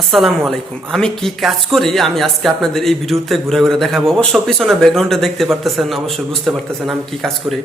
আসসালামু আলাইকুম। আমি কি কাজ করি? আমি আজকে আপনাদের এই ভিডিওতে ঘুরে ঘুরে দেখাবো। অবশ্য পিছনে ব্যাকগ্রাউন্ডে দেখতে পারতেছেন অবশ্যই বুঝতে পারতেছেন আমি কি কাজ করি।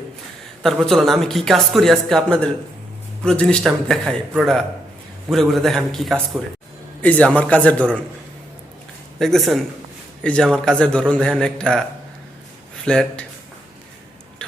তারপর চলুন, আমি কি কাজ করি আজকে আপনাদের পুরো জিনিসটা আমি দেখাই, পুরোটা ঘুরে ঘুরে দেখাই আমি কি কাজ করি। এই যে আমার কাজের ধরন। দেখতেছেন? এই যে আমার কাজের ধরন, দেখেন একটা ফ্ল্যাট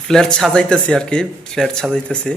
ফ্ল্যাট সাজাইতেছি আর কি ফ্ল্যাট সাজাইতেছি।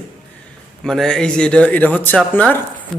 মানে এই যে এটা এটা হচ্ছে আপনার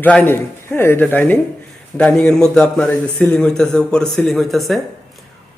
ডাইনিং হ্যাঁ এটা ডাইনিং ডাইনিং এর মধ্যে আপনার এই যে সিলিং হইতেছে, উপরে সিলিং হইতেছে,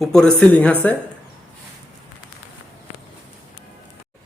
উপরে সিলিং আছে।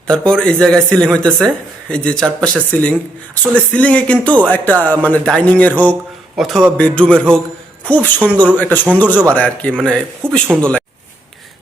তারপর এই জায়গায় সিলিং হইতেছে, এই যে চারপাশে সিলিং। আসলে সিলিং এ কিন্তু একটা মানে ডাইনিং এর হোক অথবা বেডরুমের হোক, খুব সুন্দর একটা সৌন্দর্য বাড়ায় আর কি মানে খুবই সুন্দর লাগে।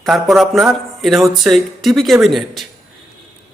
তারপর আপনার এটা হচ্ছে টিভি ক্যাবিনেট।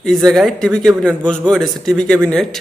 এই জায়গায় টিভি ক্যাবিনেট বসবো, এটা হচ্ছে টিভি ক্যাবিনেট।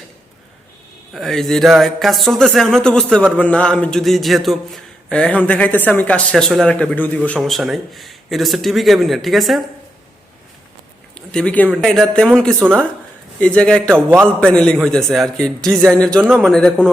এই যে এটা কাজ চলতেছে, এখন হয়তো বুঝতে পারবেন না। আমি যদি যেহেতু এখন দেখাইতেছে, আমি কাজ শেষ হলে আর একটা ভিডিও দিব, সমস্যা নাই। এটা হচ্ছে টিভি ক্যাবিনেট, ঠিক আছে? টিভি ক্যাবিনেট, এটা তেমন কিছু না। এই জায়গায় একটা ওয়াল প্যানেলিং হইতেছে আর কি, ডিজাইনের জন্য। মানে এটা কোনো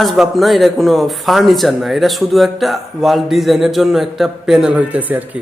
আসবাব না, এটা কোনো ফার্নিচার না। এটা শুধু একটা ওয়াল ডিজাইনের জন্য একটা প্যানেল হইতেছে আর কি,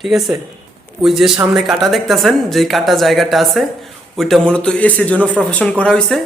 ঠিক আছে? ওই যে সামনে কাটা দেখতেছেন যে কাটা জায়গাটা আছে, ওইটা মূলত এসির জন্য প্রফেশন করা হয়েছে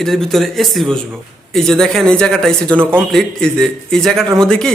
এটার ভিতরে এসি বসবো। এই যে দেখেন, এই জায়গাটা এসির জন্য কমপ্লিট এই যে, এই জায়গাটার মধ্যে কি?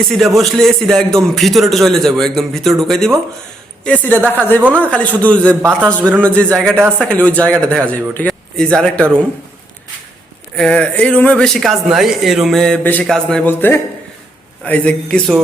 এসিটা বসলে এসিটা একদম ভিতরে চলে যাব, একদম ভিতরে ঢুকাই দিব। এসিটা দেখা যাইবো না, খালি শুধু যে বাতাস বেরোনোর যে জায়গাটা আছে, খালি ওই জায়গাটা দেখা যাইবো, ঠিক আছে? এই যে আরেকটা রুম এই রুমে বেশি কাজ নাই, এই রুমে বেশি কাজ নাই বলতে। এই যে কিছু,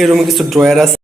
এই রুমে কিছু ড্রয়ার আছে